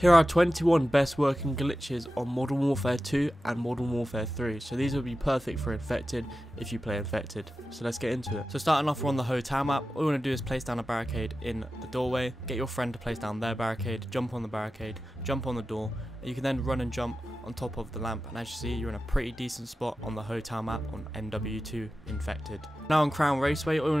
Here are 21 best working glitches on Modern Warfare 2 and Modern Warfare 3. So these will be perfect for Infected if you play Infected. So let's get into it. So starting off, we're on the hotel map. All you want to do is place down a barricade in the doorway. Get your friend to place down their barricade. Jump on the barricade. Jump on the door. You can then run and jump on top of the lamp and as you see you're in a pretty decent spot on the hotel map on MW2 infected. Now on Crown Raceway all you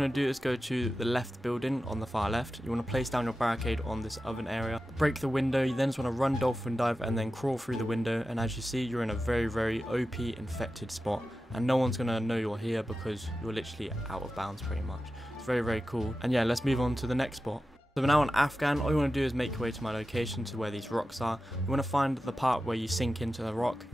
want to do is go to the left building on the far left. You want to place down your barricade on this oven area. Break the window you then just want to run dolphin dive and then crawl through the window and as you see you're in a very very OP infected spot and no one's going to know you're here because you're literally out of bounds pretty much. It's very very cool and yeah let's move on to the next spot. So we're now on Afghan, all you want to do is make your way to my location to where these rocks are. You want to find the part where you sink into the rock.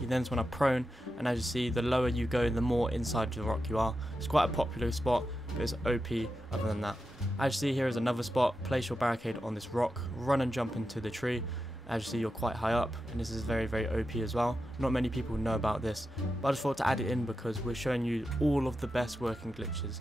You then want to prone, and as you see, the lower you go, the more inside the rock you are. It's quite a popular spot, but it's OP other than that. As you see, here is another spot. Place your barricade on this rock, run and jump into the tree. As you see, you're quite high up, and this is very, very OP as well. Not many people know about this, but I just thought to add it in because we're showing you all of the best working glitches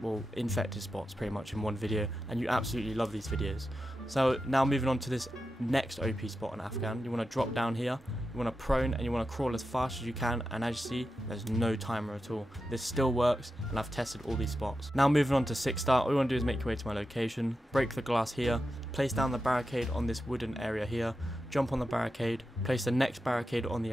well, infected spots pretty much in one video, and you absolutely love these videos. So now moving on to this next OP spot on Afghan, you want to drop down here, you want to prone, and you want to crawl as fast as you can, and as you see, there's no timer at all. This still works, and I've tested all these spots. Now moving on to 6 star, all you want to do is make your way to my location, break the glass here, place down the barricade on this wooden area here, jump on the barricade, place the next barricade on the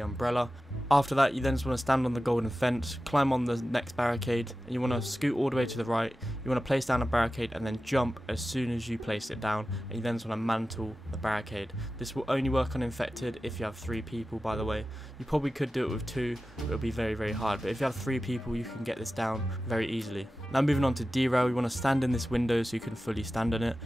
umbrella, after that, you then just want to stand on the golden fence, climb on the next barricade, and you want to scoot all the way to the right. You want to place down a barricade and then jump as soon as you place it down, and you then just want to mantle the barricade. This will only work on infected if you have three people, by the way. You probably could do it with two, but it'll be very, very hard. But if you have three people, you can get this down very easily. Now moving on to derail, you want to stand in this window so you can fully stand on it.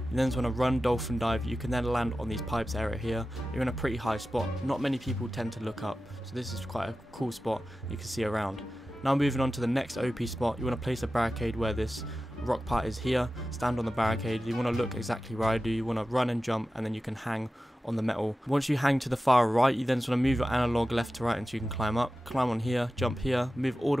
You then just want to run dolphin dive, you can then land on these pipes area here. You're in a pretty high spot, not many people tend to look up, so this is quite a cool spot you can see around. Now moving on to the next OP spot, you want to place a barricade where this rock part is here, stand on the barricade, you want to look exactly where I do, you want to run and jump and then you can hang on the metal. Once you hang to the far right, you then just want to move your analog left to right until you can climb up. Climb on here, jump here, move all the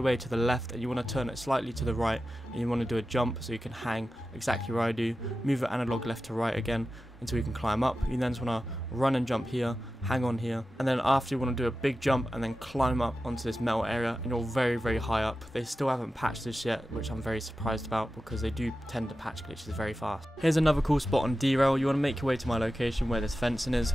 way to the left and you want to turn it slightly to the right and you want to do a jump so you can hang exactly where I do. Move your analog left to right again until you can climb up. You then just want to run and jump here, hang on here, and then after you want to do a big jump and then climb up onto this metal area and you're very, very high up. They still haven't patched this yet, which I'm very surprised about because they do tend to patch glitches very fast. Here's another cool spot on derail. You want to make your way to my location where this fencing is,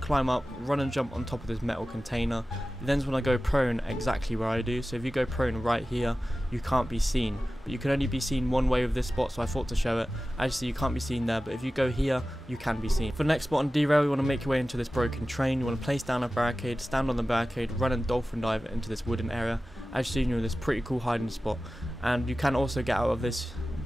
climb up, run and jump on top of this metal container. You then want to go prone exactly where I do. So if you go prone right here, you can't be seen. But you can only be seen one way of this spot, so I thought to show it. Actually, you can't be seen there, but if you go here, you can be seen. For the next spot on derail, you want to make your way into this broken train. You want to place down a barricade, stand on the barricade, run and dolphin dive into this wooden area. As you see, you're in this pretty cool hiding spot. And you can also get out of this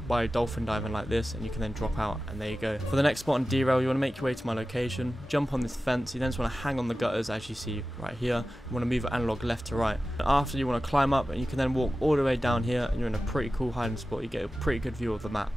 by dolphin diving like this and you can then drop out and there you go. For the next spot on derail you want to make your way to my location, jump on this fence, you then just want to hang on the gutters as you see right here, you want to move analog left to right. After you want to climb up and you can then walk all the way down here and you're in a pretty cool hiding spot, you get a pretty good view of the map.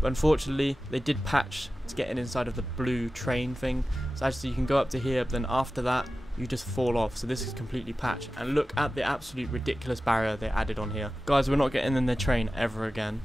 But unfortunately they did patch to getting inside of the blue train thing, so actually you can go up to here but then after that you just fall off. So this is completely patched. And look at the absolute ridiculous barrier they added on here. Guys, we're not getting in the train ever again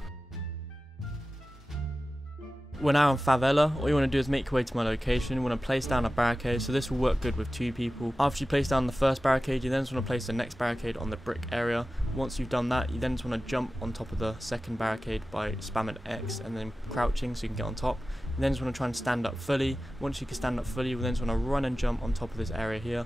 we're now in Favela. All you want to do is make your way to my location. You want to place down a barricade, so this will work good with two people. After you place down the first barricade, you then just want to place the next barricade on the brick area. Once you've done that, you then just want to jump on top of the second barricade by spamming X and then crouching so you can get on top. You then just want to try and stand up fully. Once you can stand up fully, you then just want to run and jump on top of this area here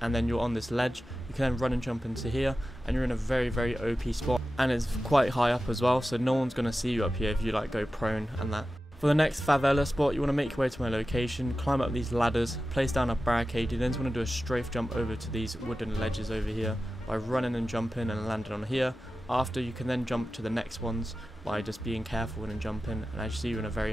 and then you're on this ledge you can then run and jump into here and you're in a very very OP spot and it's quite high up as well so no one's going to see you up here if you like go prone and that for the next favela spot, you want to make your way to my location, climb up these ladders, place down a barricade, you then want to do a strafe jump over to these wooden ledges over here by running and jumping and landing on here. After, you can then jump to the next ones by just being careful and jumping, and as you see, you're in a very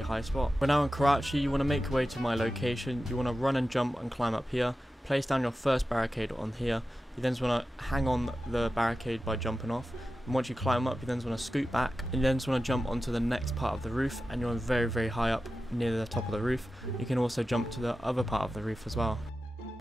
high spot. We're now in Karachi, you want to make your way to my location, you want to run and jump and climb up here, place down your first barricade on here, you then want to hang on the barricade by jumping off, and once you climb up, you then want to scoot back. And you then want to jump onto the next part of the roof. And you're very, very high up near the top of the roof. You can also jump to the other part of the roof as well.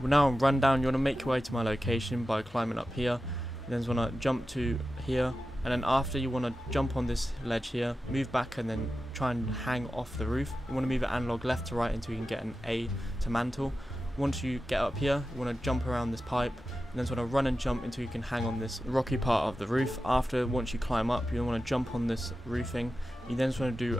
Now on rundown, you want to make your way to my location by climbing up here. You then just want to jump to here. And then after you want to jump on this ledge here, move back and then try and hang off the roof. You want to move your analog left to right until you can get an A to mantle. Once you get up here, you want to jump around this pipe, and then sort of run and jump until you can hang on this rocky part of the roof. After, once you climb up, you want to jump on this roofing. You then just want to do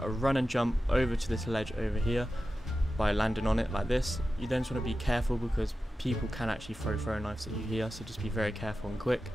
a run and jump over to this ledge over here by landing on it like this. You then just want to be careful because people can actually throw throw knives at you here, so just be very careful and quick.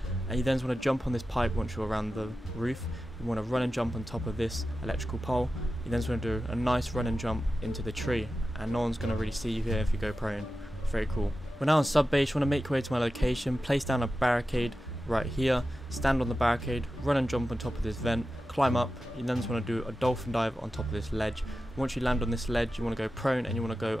And you then just want to jump on this pipe once you're around the roof. You want to run and jump on top of this electrical pole. You then just want to do a nice run and jump into the tree, and no one's going to really see you here if you go prone. Very cool. We're now on sub base. You want to make your way to my location, place down a barricade right here, stand on the barricade, run and jump on top of this vent, climb up. You then just want to do a dolphin dive on top of this ledge. Once you land on this ledge, you want to go prone and you want to go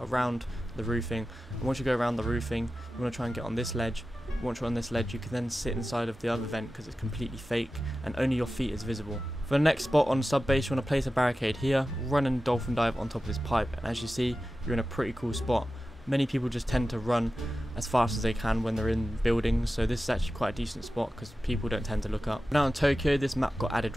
around the roofing. And once you go around the roofing, you want to try and get on this ledge. Once you're on this ledge, you can then sit inside of the other vent because it's completely fake and only your feet is visible. For the next spot on sub base, you want to place a barricade here, run and dolphin dive on top of this pipe. And as you see, you're in a pretty cool spot many people just tend to run as fast as they can when they're in buildings so this is actually quite a decent spot because people don't tend to look up. Now in Tokyo this map got added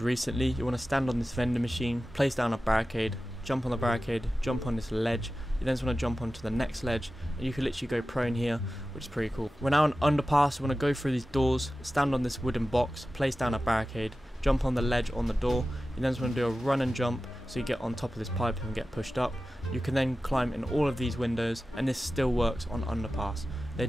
recently you want to stand on this vending machine, place down a barricade, jump on the barricade, jump on this ledge, you then just want to jump onto the next ledge, and you can literally go prone here, which is pretty cool. We're now on underpass, we want to go through these doors, stand on this wooden box, place down a barricade, jump on the ledge on the door, you then just want to do a run and jump, so you get on top of this pipe and get pushed up. You can then climb in all of these windows, and this still works on underpass. They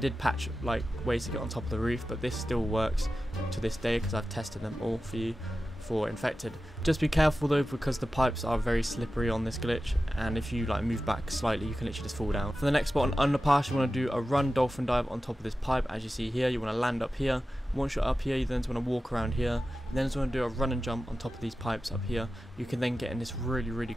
did patch like ways to get on top of the roof, but this still works to this day because I've tested them all for you for infected. Just be careful though because the pipes are very slippery on this glitch and if you like move back slightly you can literally just fall down. For the next spot on underpass you want to do a run dolphin dive on top of this pipe as you see here. You want to land up here. Once you're up here you then just want to walk around here. You then just want to do a run and jump on top of these pipes up here. You can then get in this really really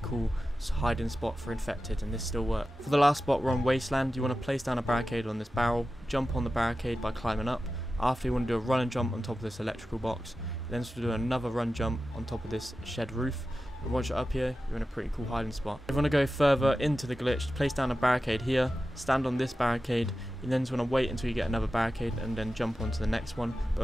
cool hiding spot for infected and this still works. For the last spot we're on wasteland you want to place down a barricade on this barrel. Jump on the barricade by climbing up. After you want to do a run and jump on top of this electrical box. Then to do another run jump on top of this shed roof. And once you're up here, you're in a pretty cool hiding spot. If you want to go further into the glitch, place down a barricade here, stand on this barricade, you then just want to wait until you get another barricade and then jump onto the next one. But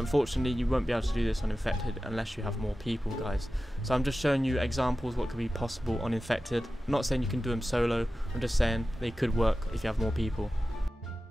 unfortunately, you won't be able to do this on Infected unless you have more people, guys. So I'm just showing you examples what could be possible on Infected. I'm not saying you can do them solo, I'm just saying they could work if you have more people.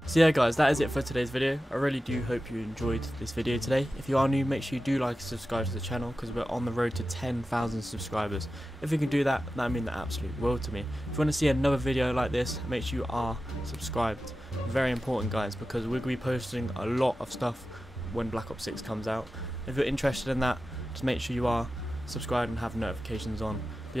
So yeah guys, that is it for today's video. I really do hope you enjoyed this video today. If you are new, make sure you do like and subscribe to the channel because we're on the road to 10,000 subscribers. If you can do that, that would mean the absolute world to me. If you want to see another video like this, make sure you are subscribed. Very important guys because we're going to be posting a lot of stuff when Black Ops 6 comes out. If you're interested in that, just make sure you are subscribed and have notifications on. But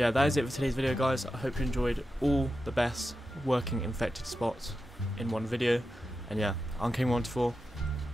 yeah, that is it for today's video guys. I hope you enjoyed all the best working infected spots in one video. And yeah, I'm King124.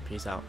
Peace out.